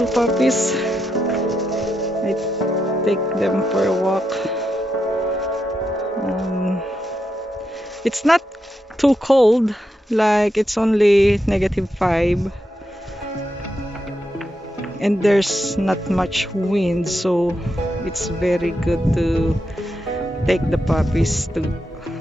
two puppies. I take them for a walk. Um, it's not too cold, like it's only negative 5. And there's not much wind, so it's very good to take the puppies to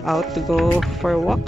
out to go for a walk.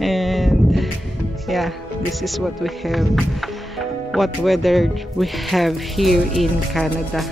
And yeah, this is what we have what weather we have here in Canada.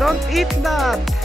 Don't eat that.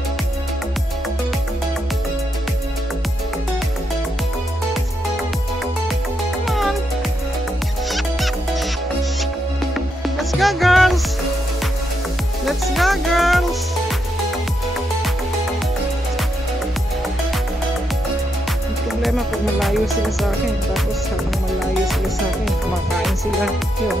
Sila sa akin, tapos habang malayo sila sa akin, kumakain sila. Yun.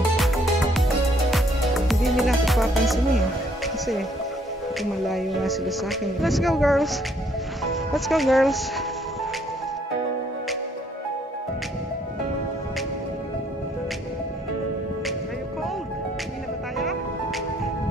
Hindi nila ako papansinin. Kasi, kung malayo nga sila sa akin. Let's go, girls. Let's go, girls.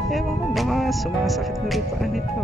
Ewan ko, baka sumasakit na rin paan ito.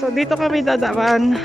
So, dito kami dadaan.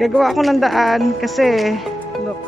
Gagawa ako ng daan kasi, look,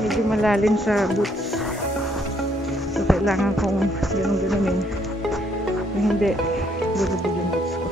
medyo malalim sa boots. So, kailangan kong ganun-ganunin. Kung hindi, lulubog yung boots ko.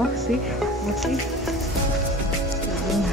Oh, see? Oh, see? Ayun.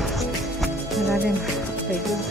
Malalim. Okay, good.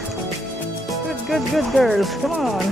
Good, good, good girls. Come on.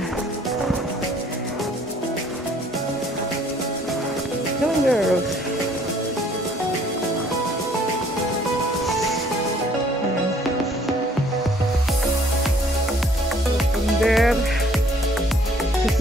Come on, girls.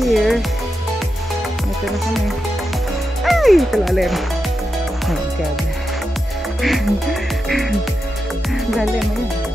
Here, ito na kami. Ay! Kalalim. Oh my God. Lalim na yun.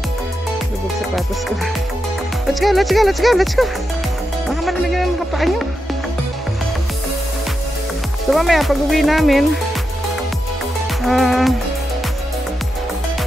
Lubog sapatos ko. Let's go, let's go, let's go, let's go. Baka malamig na yung mga paa nyo. So mamaya pag uwi namin, ah,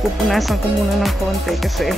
pupunasan ko muna ng konti kasi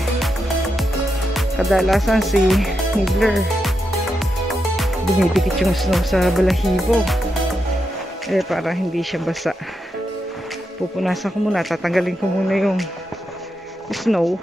kadalasan si Nibbler dumidikit yung snow sa balahibo. Eh para hindi siya basa. Pupunasan ko muna, tatanggalin ko muna yung snow.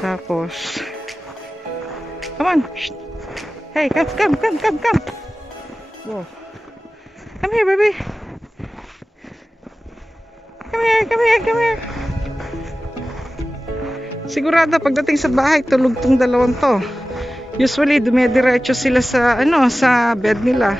Tapos, come on. Hey, come, come, come, come, come. Whoa. Come here, baby. Come here, come here, come here. Sigurado pagdating sa bahay, tulog tong dalawang to. Usually, dumediretso sila sa, ano, sa bed nila.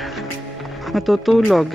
Matutulog.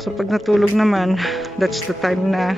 So, pag natulog naman, that's the time na,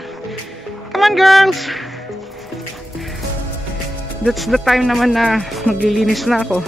come on, girls! That's the time naman na maglilinis na ako.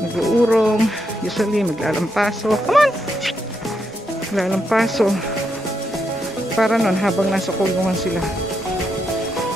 Mag-uurong, usually maglalampaso. Come on! Maglalampaso. Para nun, habang nasa kulungan sila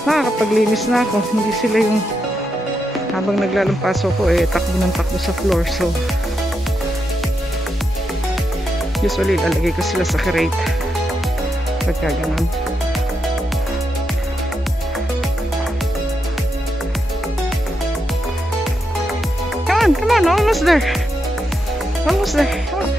nakakapaglinis na ako. Hindi sila yung habang naglalampas ako eh takbo ng takbo sa floor. So usually lalagay ko sila sa crate. Pagka ganun come on come on. Almost there. Almost there. Oh.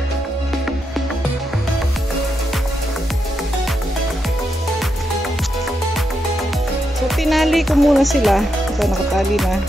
Tinali ko muna sila. Ito, nakatali na.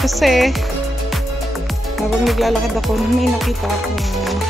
Kasi, habang naglalakad ako, may nakita ako yun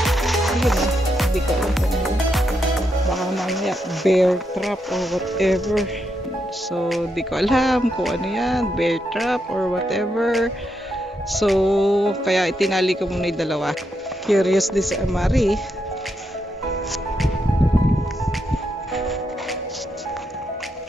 ah, hindi ko alam kung ano. Baka mamaya, bear trap or whatever. So, di ko alam kung ano yan, bear trap or whatever. So, kaya itinali ko muna yung dalawa. Curious din si Amari.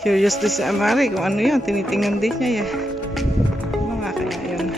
Curious din si Amari kung ano yan. Tinitingnan din niya eh. Ano nga kaya yun?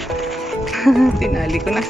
Tinali ko na.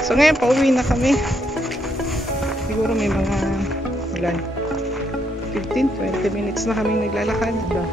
So, ngayon pauwi na kami. Siguro may mga ilan? 15-20 minutes na kami naglalakad. Diba?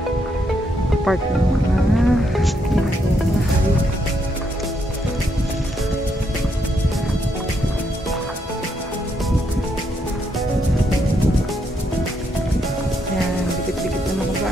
Part ng mga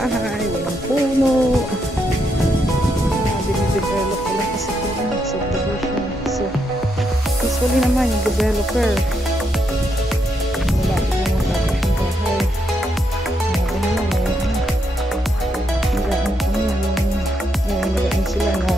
bahay, walang puno. Ah, dinidevelop ko lang kasi ito ng subdivision. So, usually naman yung developer, malapit na matapos yung bahay. Sabi nila, may ano, nagaan kami nagaan sila na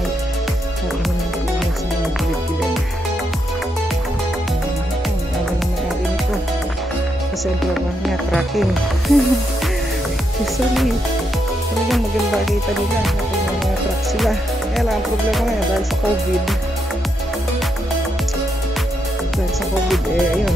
sabi naman puno sa mga gilid-gilid. Ano naman natin niya, tracking. Usually, talagang maganda kita nila kapag may mga truck sila. Kaya lang, ang problema ngayon dahil sa COVID. Dahil sa COVID, eh, ayun.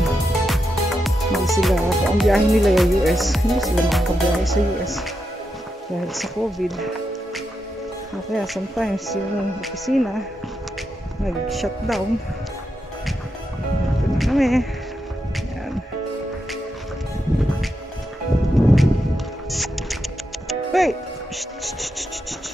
Hindi sila, kung ang biyahe nila yung US, hindi sila makakabiyahe sa US. Dahil sa COVID. O kaya sometimes yung opisina, nag-shutdown. Ito na kami.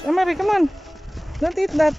Amari, come on! Don't eat that!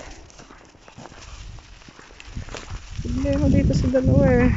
Problema dito sa dalawa eh.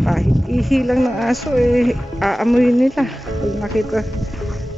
Kahit ihi lang ng aso eh, aamoyin nila. Pag nakita,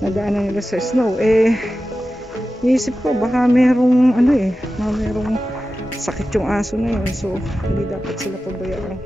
nadaanan nila sa snow eh, iisip ko baka merong ano eh, merong sakit yung aso na yun. So, hindi dapat sila pabayaan.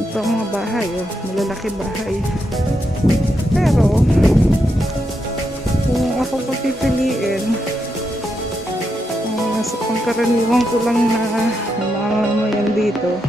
Ito ang mga bahay, oh. Malalaki bahay. Pero, kung ako papipiliin, uh, sa pangkaraniwan ko lang na mamamayan dito,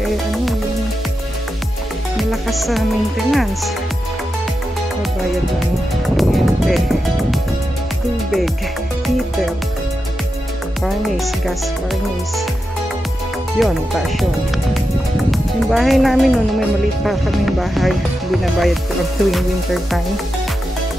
eh, ano, yung malakas sa maintenance. Babayad ng kuryente, tubig, heater, furnace, gas furnace, yun, taas yun. Yung bahay namin noon, may maliit pa kaming bahay, binabayad ko lang tuwing winter time.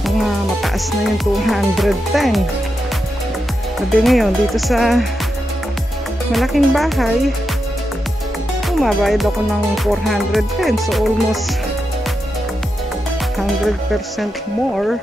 Mga mataas na yung 210. Sabi ngayon, dito sa malaking bahay, bumabayad ako ng 410. So, almost 100% more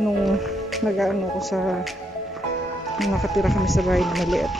nung nag-ano ko sa nakatira kami sa bahay maliit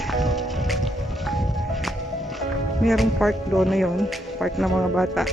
merong park doon na yun. Park ng mga bata.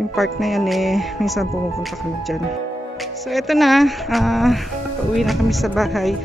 Yung park na yan eh minsan pumupunta kami dyan. So eto na. Uh, pauwi na kami sa bahay.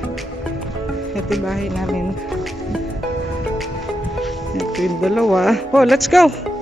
Ito yung bahay namin. Ito yung dalawa. Oh let's go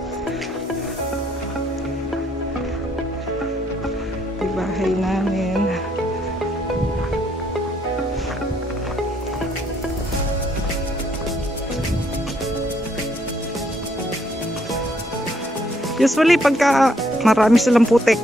Usually, pagka marami silang putek,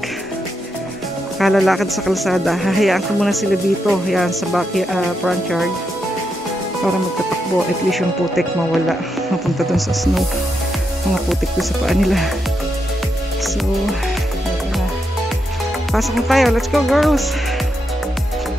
kalalakad sa kalsada, hahayaan ko muna sila dito, yan, sa back, uh, front yard, para magtatakbo, at least yung putek mawala, mapunta dun sa snow, mga putek doon sa paa nila. So. Pasok na tayo, let's go girls!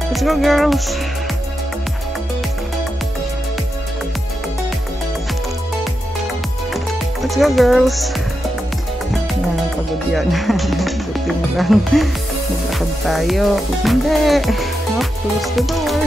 Let's go girls! Let's go girls! naman pagod yan. Buti mo lang. Maglakad tayo. Kung hindi, oh, close the door.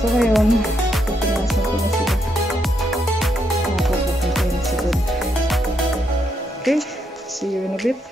So, ngayon, pupunasan ko na sila. Mapapupunta sila. Okay, see you in a bit.